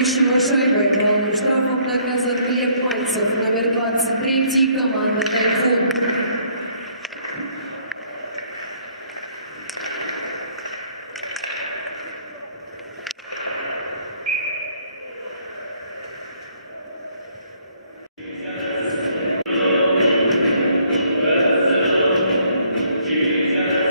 Владеющего шайбой, малым штрафом наказан Глеб Мальцев, номер 23, команда «Тайфун».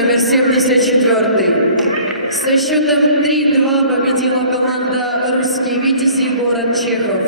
Номер 74. Со счетом 3-2 победила команда «Русские Витязи», город Чехов.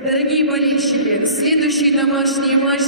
Дорогие болельщики, следующий домашний матч